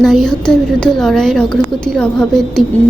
নারী হত্যার বিরুদ্ধে লড়াইয়ের অগ্রগতির অভাবে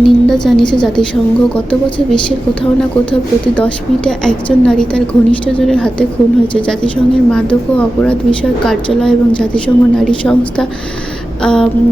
নিন্দা জানিয়েছে জাতিসংঘ। গত বছর বিশ্বের কোথাও না কোথাও প্রতি দশ মিনিটে একজন নারী তার ঘনিষ্ঠজনের হাতে খুন হয়েছে। জাতিসংঘের মাদক ও অপরাধ বিষয়ক কার্যালয় এবং জাতিসংঘ নারী সংস্থা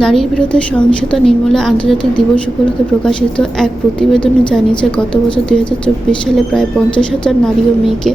নারীর বিরুদ্ধে সহিংসতা নির্মূলে আন্তর্জাতিক দিবস উপলক্ষে প্রকাশিত এক প্রতিবেদনে জানিয়েছে, গত বছর দুই হাজার চব্বিশ সালে প্রায় পঞ্চাশ হাজার নারী ও মেয়েকে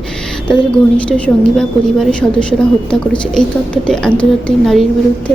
তাদের ঘনিষ্ঠ সঙ্গী বা পরিবারের সদস্যরা হত্যা করেছে। এই তথ্যটি আন্তর্জাতিক নারীর বিরুদ্ধে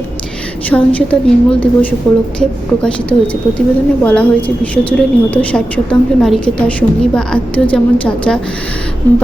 সহিংসতা নির্মূল দিবস উপলক্ষে প্রকাশিত হয়েছে। প্রতিবেদনে বলা হয়েছে, বিশ্বজুড়ে নিহত ষাট শতাংশ নারীকে তার সঙ্গী বা আত্মীয় যেমন চাচা,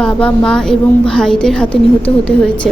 বাবা, মা এবং ভাইদের হাতে নিহত হতে হয়েছে।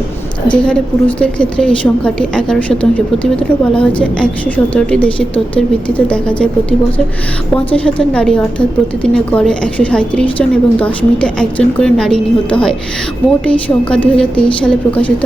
যেখানে পুরুষদের ক্ষেত্রে এই সংখ্যাটি এগারো শতাংশ। প্রতিবেদনে বলা হয়েছে, একশো সতেরোটি দেশের তথ্যের ভিত্তিতে দেখা যায় প্রতি বছর পঞ্চাশ হাজার নারী অর্থাৎ প্রতিদিনে গড়ে একশো সাঁত্রিশ জন এবং দশ মিনিটে একজন করে নারী নিহত হয়। মোট এই সংখ্যা দু হাজার তেইশ সালে প্রকাশিত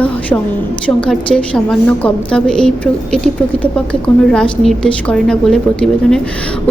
সংখ্যার চেয়ে সামান্য কম। তবে এই এটি প্রকৃতপক্ষে কোনো হ্রাস নির্দেশ করে না বলে প্রতিবেদনে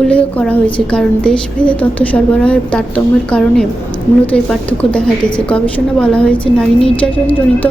উল্লেখ করা হয়েছে। কারণ দেশভেদে তথ্য সরবরাহের তারতম্যের কারণে মূলত এই পার্থক্য দেখা গেছে। গবেষণা বলা হয়েছে, নারী নির্যাতনজনিত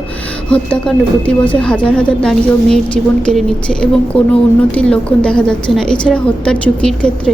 হত্যাকাণ্ড প্রতি বছর হাজার হাজার নারী ও মেয়ের জীবন কেড়ে নিচ্ছে এবং কোনো উন্নতির লক্ষণ দেখা যাচ্ছে না। এছাড়া হত্যার ঝুঁকির ক্ষেত্রে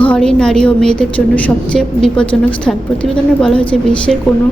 ঘরে নারী ও মেয়েদের জন্য সবচেয়ে বিপজ্জনক স্থান। প্রতিবেদনে বলা হয়েছে, বিশ্বের কোনো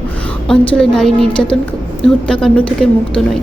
অঞ্চলে নারী নির্যাতন হত্যাকাণ্ড থেকে মুক্ত নয়।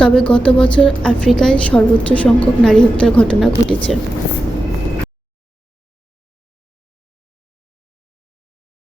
তবে গত বছর আফ্রিকায় সর্বোচ্চ সংখ্যক নারী হত্যার ঘটনা ঘটেছে।